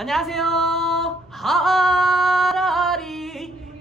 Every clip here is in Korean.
안녕하세요. 하라리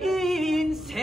인생.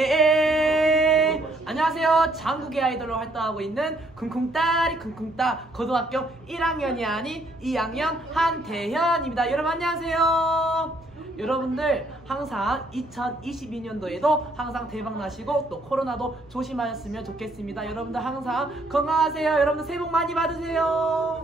안녕하세요. 장국의 아이돌로 활동하고 있는 쿵쿵따리 쿵쿵따 고등학교 1학년이 아닌 2학년 한태현입니다. 여러분 안녕하세요. 여러분들 항상 2022년도에도 항상 대박 나시고 또 코로나도 조심하셨으면 좋겠습니다. 여러분들 항상 건강하세요. 여러분들 새해 복 많이 받으세요.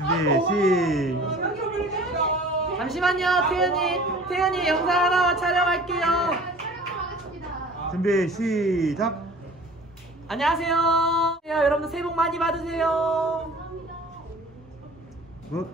준비 시 잠시만요, 태현이. 태현이 영상 하나 촬영할게요. 준비 시작 안녕하세요. 여러분들 새해 복 많이 받으세요. Good